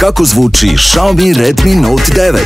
kako zvuči Xiaomi Redmi Note 9.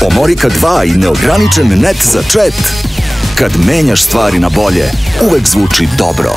Pomorika 2 i neograničen net za chat. Kad menjaš stvari na bolje, uvek zvuči dobro.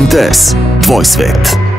MTS. Tvoj svet.